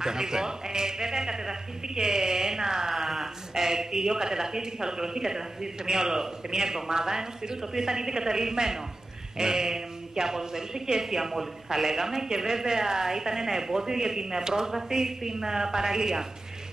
Ακριβώς. Ε, βέβαια, κατεδαφίστηκε ένα ε, κτίριο, κατεδαφίστηκε, θα ολοκληρωθεί, κατεδαφίστηκε σε μια, ολο- σε μια εβδομάδα ενός κτίριου το οποίο ήταν ήδη καταλημμένο. Ε, και αποτελούσε και αίσια μόλις θα λέγαμε και βέβαια ήταν ένα εμπόδιο για την πρόσβαση στην ε, παραλία.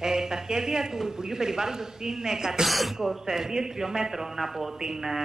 Ε, τα σχέδια του Υπουργείου Περιβάλλοντος είναι κατά μήκος ε, δύο χιλιόμετρων από την ε,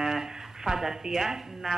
φαντασίας να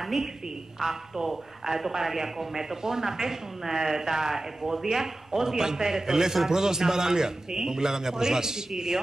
ανοίξει αυτό ε, το παραλιακό μέτωπο, να πέσουν ε, τα εμπόδια, ό,τι πάει αυθαίρετο ελεύθερη υπάρχει πρόσβαση στην να παραλία. απομακρυνθεί, Που μιλάγαμε για χωρίς προσβάσεις. εισιτήριο.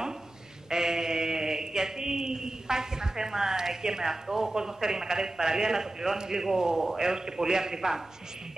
Ε, γιατί υπάρχει ένα θέμα και με αυτό. Ο κόσμος θέλει να κατέβει στην παραλία, αλλά το πληρώνει λίγο έως και πολύ ακριβά.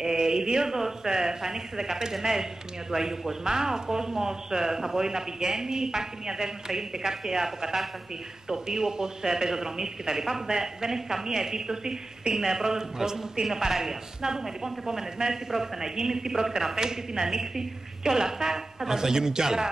Ε, η δίωδος θα ανοίξει σε 15 μέρες στο σημείο του Αγίου Κοσμά. Ο κόσμος θα μπορεί να πηγαίνει. Υπάρχει μια δέσμευση, θα γίνει και κάποια αποκατάσταση τοπίου όπως πεζοδρομής κτλ. που δε- δεν έχει καμία επίπτωση στην ε, πρόσβαση του κόσμου στην παραλία. Να δούμε λοιπόν τις επόμενες μέρες τι πρόκειται να γίνει, τι πρόκειται να πέσει, τι να ανοίξει και όλα αυτά θα τα Α, θα δούμε γίνουν κι άλλα,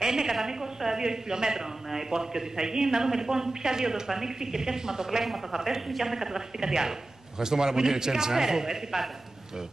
σιγά. έτσι. Ε, ναι, κατά μήκο 2 χιλιόμετρων ε, υπόθηκε ότι θα γίνει. Να δούμε λοιπόν ποια δίωδο θα ανοίξει και ποια σηματοπλέγματα θα πέσουν και αν θα καταδαφιστεί κάτι άλλο. Ευχαριστώ πάρα Που πολύ, είναι κύριε φυσικά Τσέλη. αυθαίρετο, έτσι πάντα.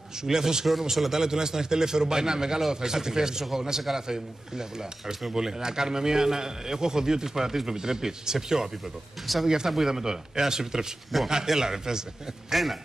Σου λέει αυτός χρόνος με όλα τα άλλα τουλάχιστον να έχετε ελεύθερο μπάνιο. Ένα μεγάλο ευχαριστώ Κάτι τη θέση λες. του Σοχώ. Να σε καλά, Θεή μου. Φιλιά πολλά. Ευχαριστούμε πολύ. Να κάνουμε μία. Να... Έχω, έχω δύο-τρει παρατηρήσεις που επιτρέπεις; Σε ποιο επίπεδο; Για αυτά που είδαμε τώρα. Ε, ας σου επιτρέψω. Έλα, ρε, πες. Ένα.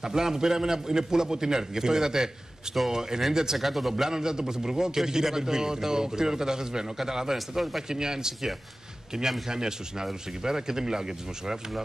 Τα πλάνα που πήραμε είναι- είναι πουλ από την ΕΡΤ. Γι' αυτό Είναι. είδατε στο 90% των πλάνων είδατε τον Πρωθυπουργό και, την όχι κυρία το, Πυρπίλη, το, την το, Υπουργό κτίριο του καταθεσμένο. Καταλαβαίνετε τώρα υπάρχει και μια ανησυχία. Και μια μηχανία στους συναδέλφου εκεί πέρα και δεν μιλάω για τους δημοσιογράφους, μιλάω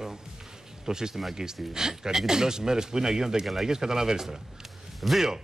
το σύστημα εκεί στη κρατική τηλεόραση μέρες που είναι να γίνονται και αλλαγές. Καταλαβαίνεις τώρα. Δύο.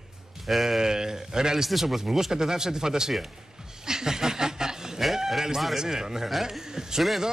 Ε, Ρεαλιστής ο Πρωθυπουργός κατεδάφισε τη φαντασία. ε, ρεαλιστής Μ' άρεσε δεν είναι. αυτό, ναι. Ε; Σου λέει εδώ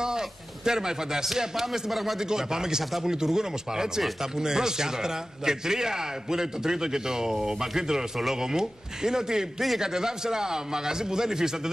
τέρμα η φαντασία, πάμε στην πραγματικότητα. Να πάμε και σε αυτά που λειτουργούν όμως παράνομα. Έτσι. Αυτά που είναι Πρόσεξε τώρα. σκιάχτρα. Και τρία, που είναι το τρίτο και το μακρύτερο στο λόγο μου, είναι ότι πήγε κατεδάφισε ένα μαγαζί που δεν υφίσταται.